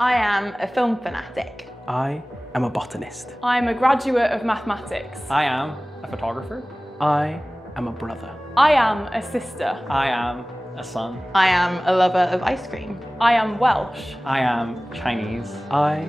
I am a film fanatic. I am a botanist. I am a graduate of mathematics. I am a photographer. I am a brother. I am a sister. I am a son. I am a lover of ice cream. I am Welsh. I am Chinese. I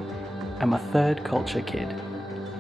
am a third culture kid.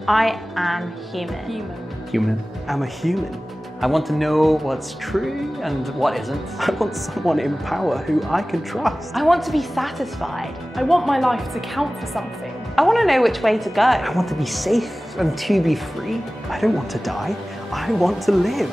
I am human. Human. Human. I'm a human. I want to know what's true and what isn't. I want someone in power who I can trust. I want to be satisfied. I want my life to count for something. I want to know which way to go. I want to be safe and to be free. I don't want to die. I want to live.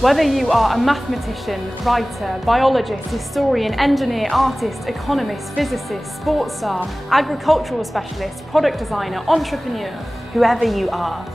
Whether you are a mathematician, writer, biologist, historian, engineer, artist, economist, physicist, sports star, agricultural specialist, product designer, entrepreneur, Whoever you are,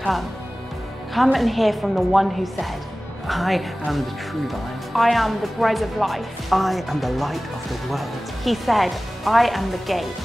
come. Come and hear from the one who said, I am the true vine. I am the bread of life. I am the light of the world. He said, I am the gate.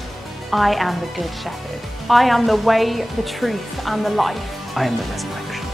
I am the good shepherd. I am the way, the truth, and the life. I am the resurrection.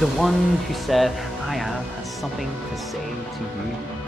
The one who said, I am, has something to say to you.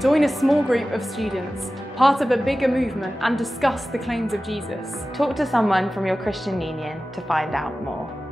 Join a small group of students, part of a bigger movement, and discuss the claims of Jesus. Talk to someone from your Christian union to find out more.